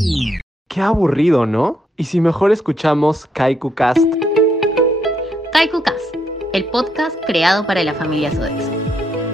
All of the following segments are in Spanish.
Mm. Qué aburrido, ¿no? Y si mejor escuchamos Kaiku Cast. Kaiku Cast, el podcast creado para la familia Sodexo.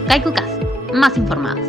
Kaiku Cast, más informados.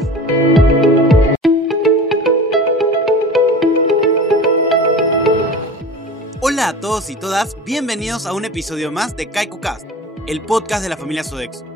Hola a todos y todas, bienvenidos a un episodio más de Kaiku Cast, el podcast de la familia Sodexo.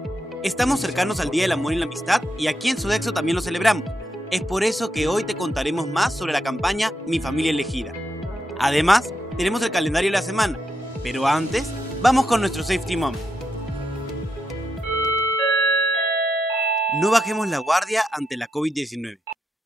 Estamos cercanos al Día del Amor y la Amistad y aquí en Sodexo también lo celebramos. Es por eso que hoy te contaremos más sobre la campaña Mi Familia Elegida. Además, tenemos el calendario de la semana, pero antes, vamos con nuestro Safety Mom. No bajemos la guardia ante la COVID-19.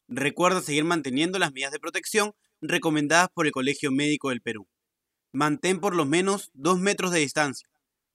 Recuerda seguir manteniendo las medidas de protección recomendadas por el Colegio Médico del Perú. Mantén por lo menos 2 metros de distancia.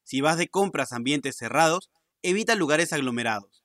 Si vas de compras a ambientes cerrados, evita lugares aglomerados.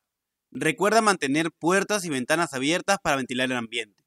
Recuerda mantener puertas y ventanas abiertas para ventilar el ambiente.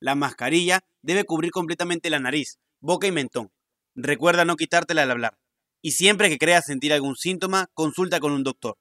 La mascarilla debe cubrir completamente la nariz, boca y mentón. Recuerda no quitártela al hablar. Y siempre que creas sentir algún síntoma, consulta con un doctor.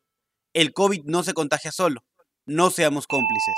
El COVID no se contagia solo. No seamos cómplices.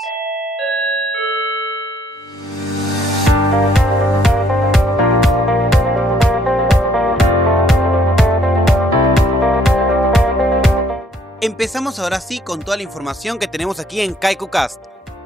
Empezamos ahora sí con toda la información que tenemos aquí en KaikuCast,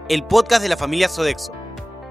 el podcast de la familia Sodexo.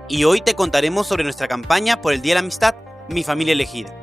Y hoy te contaremos sobre nuestra campaña por el Día de la Amistad, Mi Familia Elegida.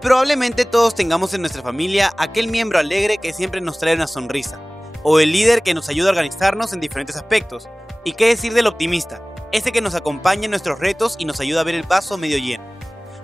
Probablemente todos tengamos en nuestra familia aquel miembro alegre que siempre nos trae una sonrisa, o el líder que nos ayuda a organizarnos en diferentes aspectos. ¿Y qué decir del optimista? Ese que nos acompaña en nuestros retos y nos ayuda a ver el vaso medio lleno.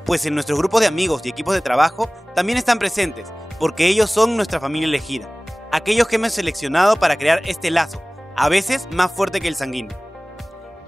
Pues en nuestros grupos de amigos y equipos de trabajo también están presentes, porque ellos son nuestra familia elegida aquellos que hemos seleccionado para crear este lazo, a veces más fuerte que el sanguíneo.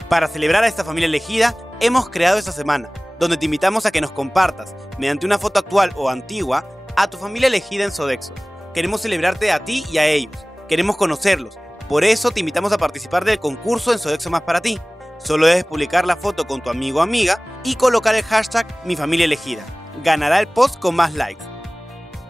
Para celebrar a esta familia elegida, hemos creado esta semana, donde te invitamos a que nos compartas, mediante una foto actual o antigua, a tu familia elegida en Sodexo. Queremos celebrarte a ti y a ellos, queremos conocerlos, por eso te invitamos a participar del concurso en Sodexo Más para ti. Solo debes publicar la foto con tu amigo o amiga y colocar el hashtag Mi Familia Elegida. Ganará el post con más likes.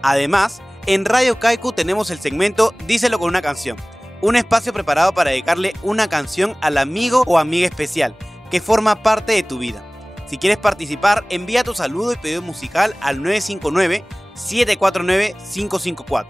Además, en Radio Kaiku tenemos el segmento Díselo con una canción, un espacio preparado para dedicarle una canción al amigo o amiga especial que forma parte de tu vida. Si quieres participar, envía tu saludo y pedido musical al 959-749-554.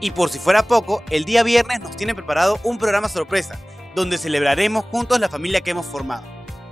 Y por si fuera poco, el día viernes nos tiene preparado un programa sorpresa, donde celebraremos juntos la familia que hemos formado.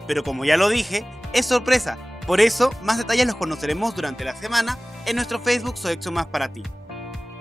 Pero como ya lo dije, es sorpresa, por eso más detalles los conoceremos durante la semana en nuestro Facebook Sodexo Más para ti.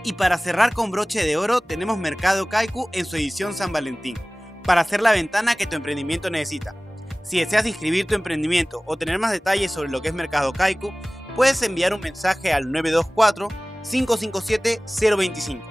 Y para cerrar con broche de oro, tenemos Mercado Kaiku en su edición San Valentín, para hacer la ventana que tu emprendimiento necesita. Si deseas inscribir tu emprendimiento o tener más detalles sobre lo que es Mercado Kaiku, puedes enviar un mensaje al 924-557-025.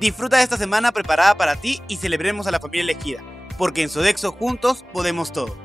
Disfruta de esta semana preparada para ti y celebremos a la familia elegida, porque en Sodexo juntos podemos todo.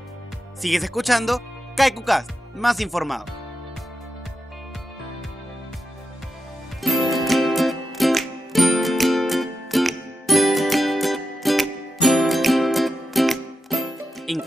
Sigues escuchando Kaiku Cast, más informado.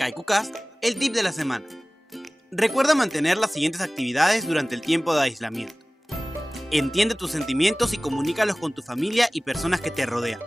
KaikuCast, el tip de la semana. Recuerda mantener las siguientes actividades durante el tiempo de aislamiento. Entiende tus sentimientos y comunícalos con tu familia y personas que te rodean.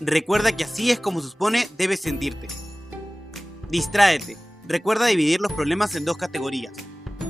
Recuerda que así es como se supone debes sentirte. Distráete. Recuerda dividir los problemas en dos categorías.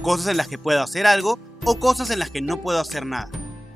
Cosas en las que puedo hacer algo o cosas en las que no puedo hacer nada.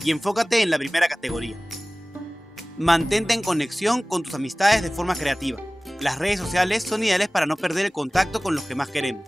Y enfócate en la primera categoría. Mantente en conexión con tus amistades de forma creativa. Las redes sociales son ideales para no perder el contacto con los que más queremos.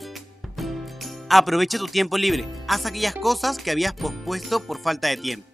Aprovecha tu tiempo libre, haz aquellas cosas que habías pospuesto por falta de tiempo.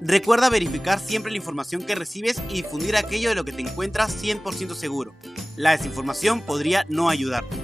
Recuerda verificar siempre la información que recibes y difundir aquello de lo que te encuentras 100% seguro. La desinformación podría no ayudarte.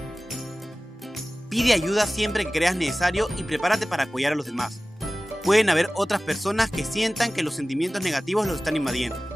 Pide ayuda siempre que creas necesario y prepárate para apoyar a los demás. Pueden haber otras personas que sientan que los sentimientos negativos los están invadiendo.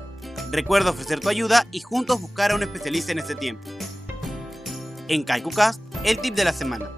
Recuerda ofrecer tu ayuda y juntos buscar a un especialista en este tiempo. En KaikuCast, el tip de la semana.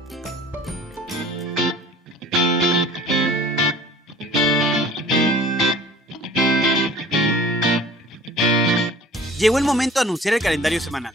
Llegó el momento de anunciar el calendario semanal.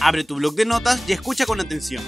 Abre tu blog de notas y escucha con atención.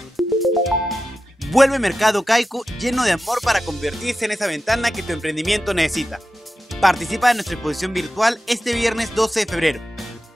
Vuelve Mercado Kaiku lleno de amor para convertirse en esa ventana que tu emprendimiento necesita. Participa en nuestra exposición virtual este viernes 12 de febrero.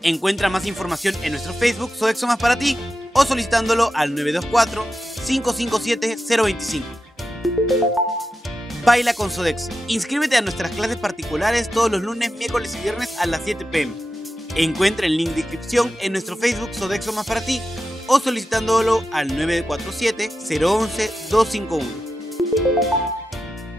Encuentra más información en nuestro Facebook Sodexo Más para ti o solicitándolo al 924-557-025. Baila con Sodexo. Inscríbete a nuestras clases particulares todos los lunes, miércoles y viernes a las 7 pm. Encuentra el link de inscripción en nuestro Facebook Sodexo Más para ti o solicitándolo al 947-011-251.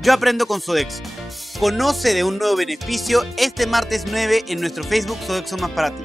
Yo aprendo con Sodexo. Conoce de un nuevo beneficio este martes 9 en nuestro Facebook Sodexo Más para ti.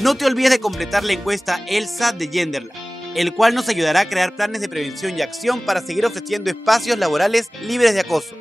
No te olvides de completar la encuesta El SAT de Genderland, el cual nos ayudará a crear planes de prevención y acción para seguir ofreciendo espacios laborales libres de acoso.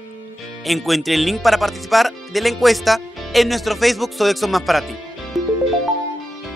Encuentre el link para participar de la encuesta en nuestro Facebook Sodexo Más para ti.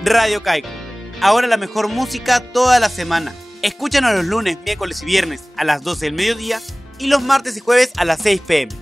Radio Caico. Ahora la mejor música toda la semana. Escúchanos los lunes, miércoles y viernes a las 12 del mediodía y los martes y jueves a las 6 pm.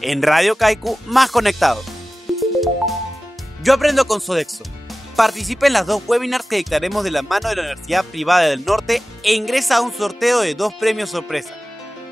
En Radio Kaiku, más conectados. Yo aprendo con Sodexo. Participa en las dos webinars que dictaremos de la mano de la Universidad Privada del Norte e ingresa a un sorteo de dos premios sorpresa.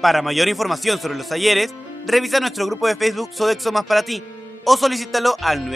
Para mayor información sobre los talleres, revisa nuestro grupo de Facebook Sodexo Más para ti o solicítalo al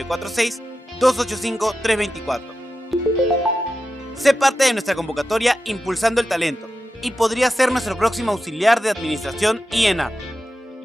946-285-324. Sé parte de nuestra convocatoria Impulsando el Talento y podría ser nuestro próximo auxiliar de administración INA.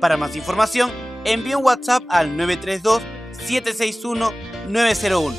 Para más información, envíe un WhatsApp al 932-761-901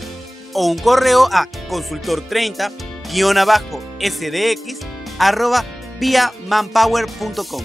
o un correo a consultor30-sdx arroba manpower.com.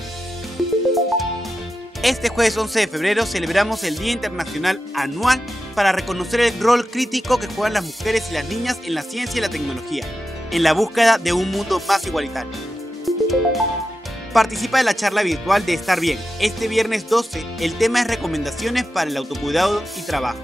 Este jueves 11 de febrero celebramos el Día Internacional Anual para reconocer el rol crítico que juegan las mujeres y las niñas en la ciencia y la tecnología, en la búsqueda de un mundo más igualitario. Participa de la charla virtual de Estar Bien. Este viernes 12 el tema es recomendaciones para el autocuidado y trabajo.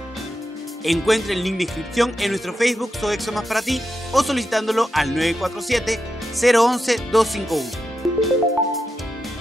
Encuentre el link de inscripción en nuestro Facebook Sodexo Más para ti o solicitándolo al 947-011-251.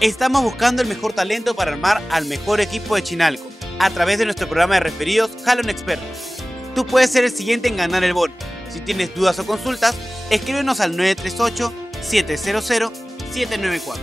Estamos buscando el mejor talento para armar al mejor equipo de Chinalco a través de nuestro programa de referidos Jalon Expert. Tú puedes ser el siguiente en ganar el bono. Si tienes dudas o consultas, escríbenos al 938-700-794.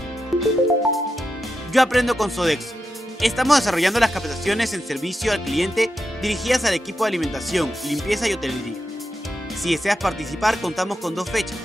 Yo aprendo con Sodexo. Estamos desarrollando las capacitaciones en servicio al cliente dirigidas al equipo de alimentación, limpieza y hotelería. Si deseas participar, contamos con dos fechas.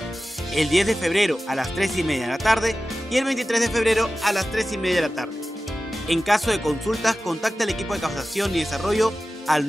El 10 de febrero a las 3 y media de la tarde y el 23 de febrero a las 3 y media de la tarde. En caso de consultas, contacta al equipo de capacitación y desarrollo al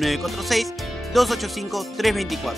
946-285-324.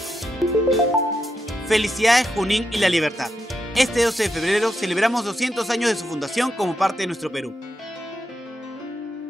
Felicidades Junín y la Libertad. Este 12 de febrero celebramos 200 años de su fundación como parte de nuestro Perú.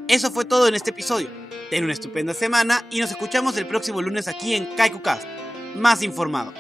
Eso fue todo en este episodio. Ten una estupenda semana y nos escuchamos el próximo lunes aquí en KaikuCast. Más informado.